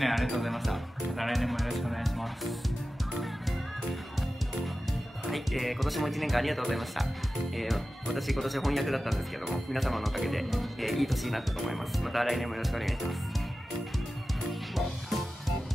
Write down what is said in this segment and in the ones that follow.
年ありがとうございました。また来年もよろしくお願いします。はい、えー、今年も1年間ありがとうございました、えー、私今年翻訳だったんですけども皆様のおかげで、えー、いい年になったと思います。また来年もよろしくお願いします。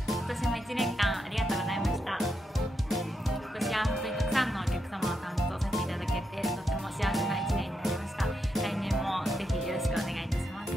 今年も1年間ありがとうございました。今年は本当にたくさんのお客様を担当させていただけてとても幸せな1年になりました。来年もぜひよろしくお願いいたします。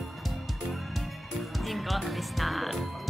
神保野でした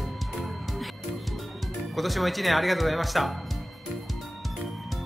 今年も1年ありがとうございました、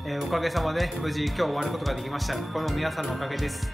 えーおかげさまで無事今日終わることができました。これも皆さんのおかげです。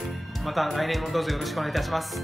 また来年もどうぞよろしくお願いいたします。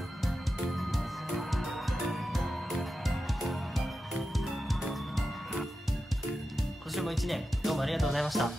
今年も1年どうもありがとうございました、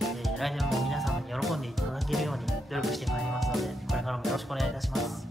えー来年も皆様に喜んでいただけるように努力してまいりますのでこれからもよろしくお願いいたします。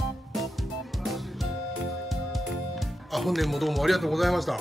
あ本年もどうもありがとうございました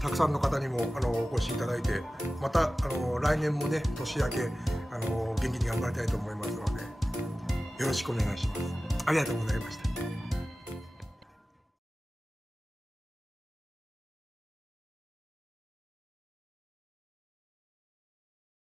たくさんの方にもあのお越しいただいてまたあの来年もね年明けあの元気に頑張りたいと思いますのでよろしくお願いします。ありがとうございました。